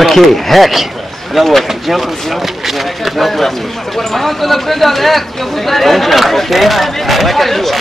Aqui, REC. Agora mais uma coisa Alex, eu gostaria. ok?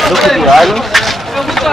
Look at the islands.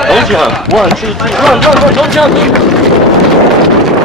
Don't jump. One, two, three. Run, run, run. Jump.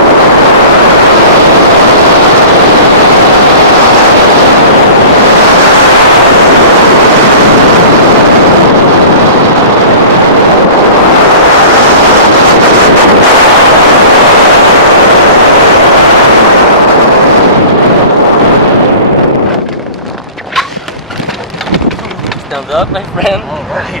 Up, my friend. Alright.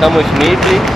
Come with me, please.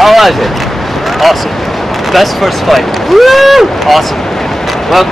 How was it? Awesome. Best first fight. Woo! Awesome. Well,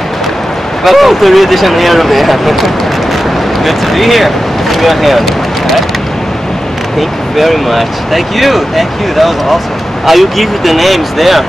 welcome to Rio de Janeiro, man. Good to be here. Give me your hand. Okay. Thank you very much. Thank you. Thank you. That was awesome. I will give you the names there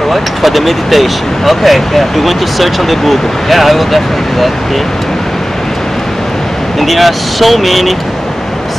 For what? for the meditation. Okay. Yeah. You're going to search on the Google. Yeah, I will definitely do that. Okay? And there are so many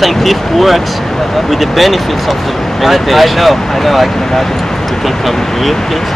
scientific works Uh-huh. with the benefits of the I, meditation. I know. I know. I can imagine. You can come here, please.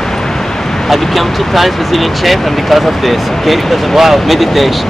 I became two times Brazilian champion because of this, okay? Because of wow. Meditation.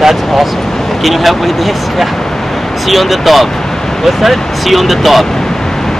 That's awesome. Can you help with this? Yeah. See you on the top. What's that? See you on the top.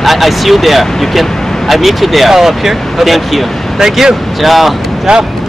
I, I see you there. You can. I meet you there. Oh, up here. Okay. Thank you. Thank you. Ciao. Ciao.